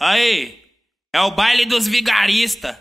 Aí, é o baile dos vigaristas.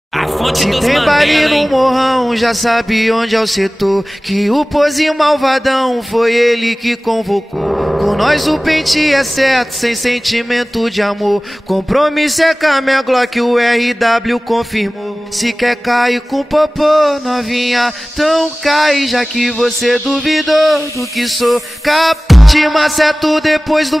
A fonte Se dos tem Mandela, baile no morrão, já sabe onde é o setor. Que o pozinho malvadão foi ele que convocou. Com nós o pente é certo, sem sentimento de amor. Compromisso é com a minha Glock, o RW confirmou. Se quer cair com popô, novinha, então cai. Já que você duvidou do que sou capaz. Te maceto depois do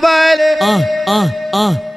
baile. ah, ah, ah,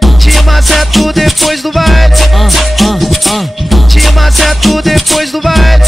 Te maceto depois do baile. Te maceto depois do baile.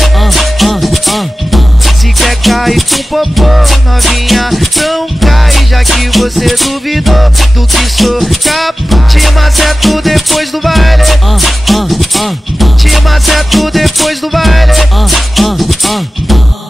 Se quer cair com popô, novinha, não cai, já que você duvidou do que sou capaz. Te maceto depois do baile, te maceto depois do baile.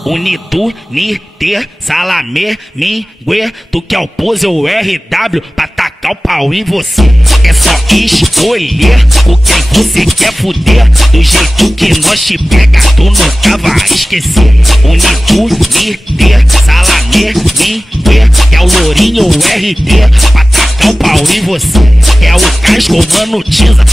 Unitu, Niter, Salamé, Mingue, tu que é o pose ou RW pra tacar o pau em você. É só escolher com quem você quer fuder. Do jeito que nós te pega, tu nunca vai esquecer. Unitu, Niter, Salamé, Mingue, é o Lourinho ou RD pra tacar o pau em você. É o Casco, mano, Tiza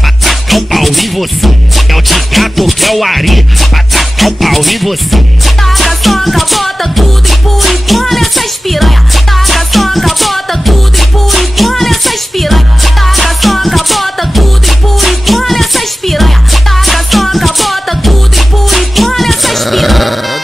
pra tacar o pau em você. É o Tigato, que é o Ari pra tacar o pau em você. Taca, soca, bota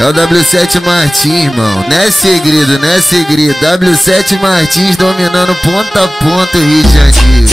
É o W7 Martins, irmão. Não é segredo, não é segredo. W7 Martins dominando ponta a ponta o Rio de Janeiro.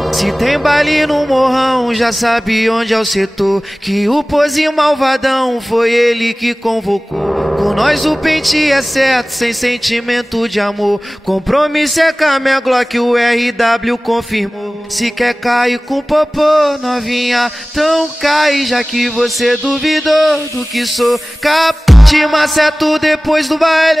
Se tem baile no morrão, já sabe onde é o setor. Que o pozinho malvadão foi ele que convocou. Nós o pente é certo, sem sentimento de amor. Compromisso é com a minha Glock, o RW confirmou. Se quer cair com popô, novinha, então cai. Já que você duvidou do que sou capaz. Te maceto depois do baile.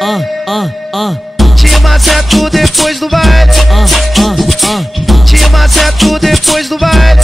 Ah, ah, ah, Te maceto depois do baile. ah, ah, ah, Te maceto depois do baile.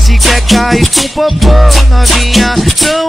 Se quer cair com popô, novinha, já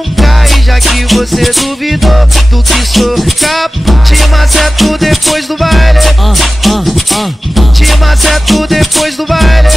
que você duvidou do que sou capaz. Te maceto depois do baile, te maceto depois do baile.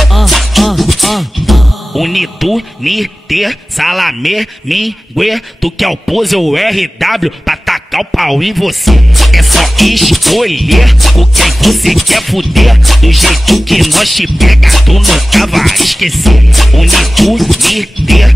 Unitu, Niter, Salamé, Mingue, tu que é o ou RW pra tacar o pau em você. É só escolher com quem você quer fuder. Do jeito que nós te pega, tu nunca vai esquecer. Unitu, Niter,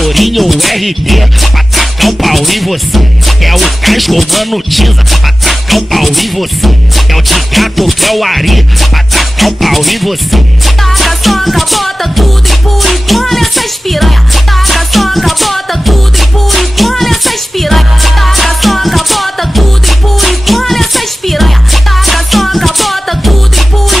o Lourinho ou RD pra tacar o pau em você. É o Casco, mano, Tiza pra tacar o pau em você. É o Tigato, que é o Ari pra tacar o pau em você. Taca, soca, bota tudo, empurra, empurra essas piranha. Taca, soca, bota tudo, empurra, empurra essas piranha. Taca, soca, bota tudo, empurra, empurra essas piranha. Taca, soca, bota tudo, empurra,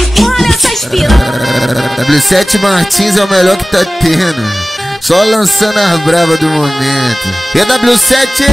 empurra essas piranha. W7 Martins é o melhor que tá tendo. Só lançando as bravas do momento. PW7!